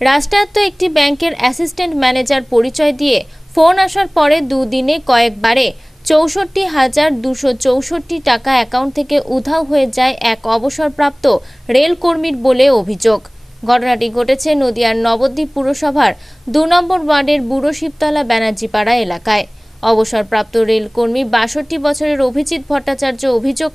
রাষ্ট্রায়ত্ত একটি ব্যাংকের অ্যাসিস্ট্যান্ট ম্যানেজার পরিচয় দিয়ে ফোন আসার পরে দুদিনে কয়েকবারে চৌষট্টি হাজার দুশো চৌষট্টি টাকা অ্যাকাউন্ট থেকে উধাও হয়ে যায় এক অবসরপ্রাপ্ত রেলকর্মীর বলে অভিযোগ। ঘটনাটি ঘটেছে নদিয়ার নবদ্বীপ পুরসভার দু নম্বর ওয়ার্ডের বুড়ো শিবতলা ব্যানার্জিপাড়া এলাকায়। অবসরপ্রাপ্ত রেলকর্মী বাষট্টি বছরের অভিজিৎ ভট্টাচার্য অভিযোগ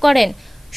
করেন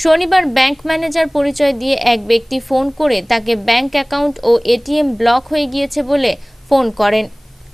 শনিবার ব্যাংক ম্যানেজার পরিচয় দিয়ে এক ব্যক্তি ফোন করে তাকে ব্যাংক অ্যাকাউন্ট ও এটিএম ব্লক হয়ে গিয়েছে বলে ফোন করেন।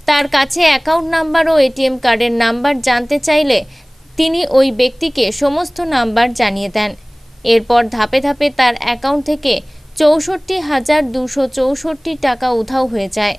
তার কাছে অ্যাকাউন্ট নাম্বার ও এটিএম কার্ডের নাম্বার জানতে চাইলে তিনি ওই ব্যক্তিকে সমস্ত নাম্বার জানিয়ে দেন। এরপর ধাপে ধাপে তার অ্যাকাউন্ট থেকে চৌষট্টি হাজার দুশো চৌষট্টি টাকা উধাও হয়ে যায়।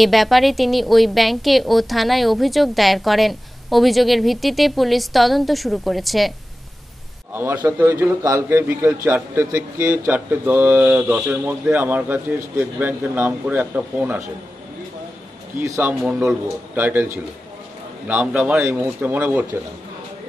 এ ব্যাপারে তিনি ওই ব্যাংকে ও থানায় অভিযোগ দায়ের করেন। অভিযোগের ভিত্তিতে পুলিশ তদন্ত শুরু করেছে। আমার সাথে হয়েছিল কালকে বিকেল চারটে থেকে চারটে দশের মধ্যে আমার কাছে স্টেট ব্যাংকের নাম করে একটা ফোন আসে। কি সাম মণ্ডল টাইটেল ছিল। নামটা আমার এই মুহূর্তে মনে পড়ছে না।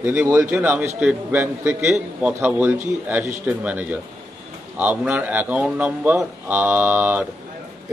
তিনি বলছেন, আমি স্টেট ব্যাংক থেকে কথা বলছি, অ্যাসিস্ট্যান্ট ম্যানেজার। আপনার অ্যাকাউন্ট নাম্বার আর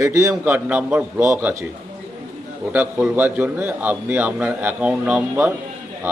এটিএম কার্ড নাম্বার ব্লক আছে। ওটা খোলবার জন্যে আপনি আপনার অ্যাকাউন্ট নাম্বার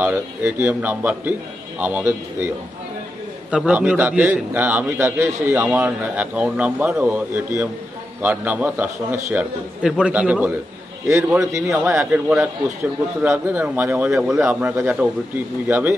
আর এটিএম নাম্বারটি আমাদের দেওয়া তারপরে আপনি ওটা দিয়েছেন। হ্যাঁ, আমি তাকে সেই আমার অ্যাকাউন্ট নাম্বার ও এটিএম কার্ড নাম্বার তার সঙ্গে শেয়ার করি। এরপরে কি হলো? বলে। এরপরে তিনি আমায় একের পর এক কোশ্চেন করতে রাখবেন এবং মাঝে মাঝে বলে আপনার কাছে একটা ওটিপি যাবে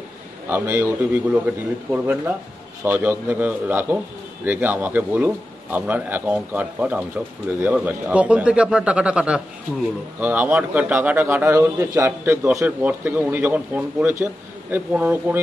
আপনি এই ওটিপিগুলোকে ডিলিট করবেন না সযত্নে রাখুন রেখে আমাকে বলুন আপনার অ্যাকাউন্ট কার্ড ফার্ড আমি সব খুলে দেওয়ার ব্যাপার কখন থেকে আপনার টাকাটা কাটা শুরু হলো? আমার টাকাটা কাটা হচ্ছে চারটে দশের পর থেকে উনি যখন ফোন করেছেন এই পনেরো কুড়ি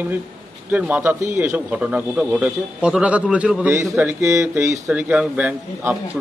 মিনিটের মাথাতেই এসব ঘটনাগুলো ঘটেছে। কত টাকা তুলেছিল তেইশ তারিখে তেইশ তারিখে আমি ব্যাংক আপ টু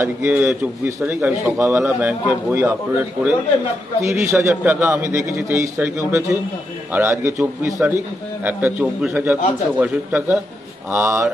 আজকে চব্বিশ তারিখ আমি সকালবেলা ব্যাংকের বই আপ টু ডেট করে তিরিশ হাজার টাকা আমি দেখেছি তেইশ তারিখে উঠেছে। আর আজকে চব্বিশ তারিখ একটা চব্বিশ হাজার দুশো পঁয়ষট্টি টাকা আর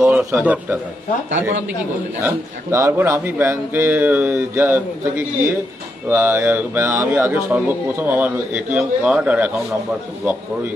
দশ হাজার টাকা। তারপর আপনি কি করলেন? হ্যাঁ? তারপর আমি ব্যাংকে যা থেকে গিয়ে আমি আগে সর্বপ্রথম আমার এটিএম কার্ড আর অ্যাকাউন্ট নাম্বার ব্লক করি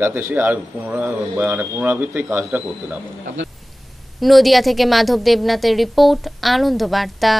যাতে সে আর পুনরায় মানে পুনরাবৃত্তি কাজটা করতে না পারে। নদিয়া থেকে মাধব দেবনাথের রিপোর্ট, আনন্দ বার্তা।